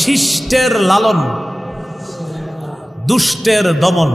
শিষ্টের লালন, দুষ্টের দমন।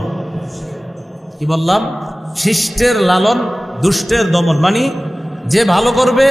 কি বললাম? শিষ্টের লালন, দুষ্টের দমন মানে যে ভালো করবে,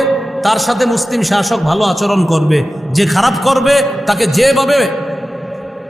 তার সাথে মুসলিম শাসক ভালো আচরণ করবে। যে খারাপ করবে, তাকে যেভাবে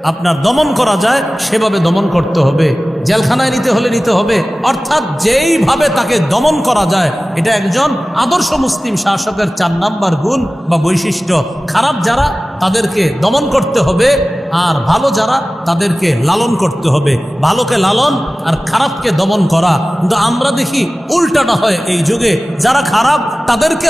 আপনার দমন করা যায়, সেভাবে দমন করতে হবে। জেলখানায় নিতে হলে নিতে হবে। অর্থাৎ যেইভাবে তাকে দমন করা যায়, এটা একজন আদর্শ মুসলিম শাসকের চার নাম্বার গুণ বা বৈশিষ্ট্য। খারাপ যারা, তাদেরকে দমন করতে হবে, আর ভালো যারা, তাদেরকে লালন করতে হবে। ভালোকে লালন, আর খারাপকে দমন করা। কিন্তু আমরা দেখি উল্টাটা হয় এই যুগে, যারা খারাপ, তাদেরকে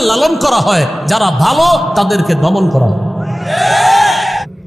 লালন করা হয়। যারা ভালো, তাদেরকে দমন করা হয়।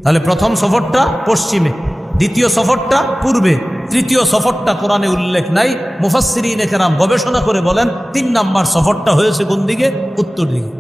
তাহলে প্রথম সফরটা পশ্চিমে, দ্বিতীয় সফরটা পূর্বে। তৃতীয় সফরটা কোরআনে উল্লেখ নাই মুফাসিরিন কেরাম গবেষণা করে বলেন তিন নাম্বার সফরটা হয়েছে কোন দিকে উত্তর দিকে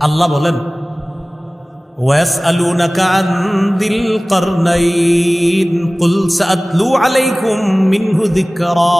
আল্লাহ বলেন ويسألونك عن ذي القرنين قل سأتلو عليكم منه ذكرا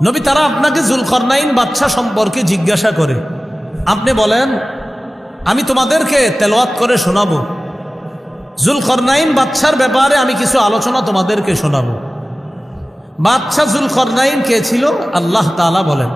নবী তারা আপনাকে জুলকরনাইন বাচ্চা সম্পর্কে জিজ্ঞাসা করে আপনি বলেন আমি তোমাদেরকে তেলাওয়াত করে শোনাবো জুলকরনাইন বাচ্চার ব্যাপারে আমি কিছু আলোচনা তোমাদেরকে শোনাবো। বাচ্চা জুলকরনাইন কে ছিল? আল্লাহ তাআলা বলেন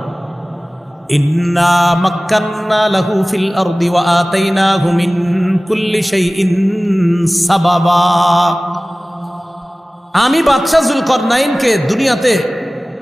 আমি বাদশাহ জুলকরনাইনকে দুনিয়াতে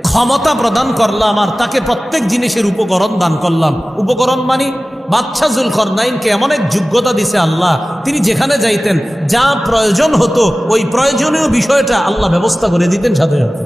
ক্ষমতা প্রদান করলাম আর তাকে প্রত্যেক জিনিসের উপকরণ দান করলাম। উপকরণ মানে বাদশাহ জুলকরনাইনকে এমন এক যোগ্যতা দিছে আল্লাহ, তিনি যেখানে যাইতেন, যা প্রয়োজন হতো, ওই প্রয়োজনীয় বিষয়টা আল্লাহ ব্যবস্থা করে দিতেন সাথে সাথে।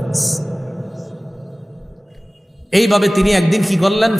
এইভাবে তিনি একদিন কি করলেন?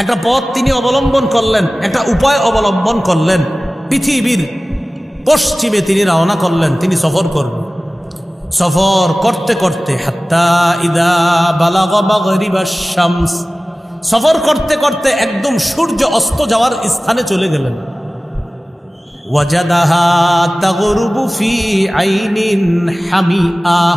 একটা পথ তিনি অবলম্বন করলেন, একটা উপায় অবলম্বন করলেন। পৃথিবীর পশ্চিমে তিনি রওনা করলেন, তিনি সফর করবেন সফর করতে করতে, হাত্তা ইদা বালাগাবাগরিবাস সফর করতে করতে একদম সূর্য অস্ত যাওয়ার স্থানে চলে গেলেন।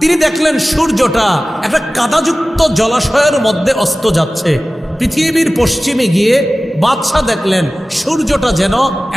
তিনি দেখলেন সূর্যটা একটা কাদাযুক্ত জলাশয়ের মধ্যে অস্ত যাচ্ছে। পৃথিবীর পশ্চিমে গিয়ে বাদশাহ দেখলেন সূর্যটা যেন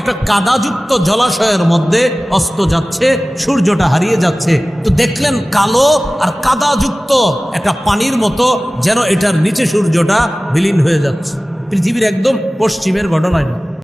একটা কাদাযুক্ত জলাশয়ের মধ্যে অস্ত যাচ্ছে, সূর্যটা হারিয়ে যাচ্ছে। তো দেখলেন কালো আর কাদাযুক্ত একটা পানির মতো যেন এটার নিচে সূর্যটা বিলীন হয়ে যাচ্ছে। পৃথিবীর একদম পশ্চিমের ঘটনায় না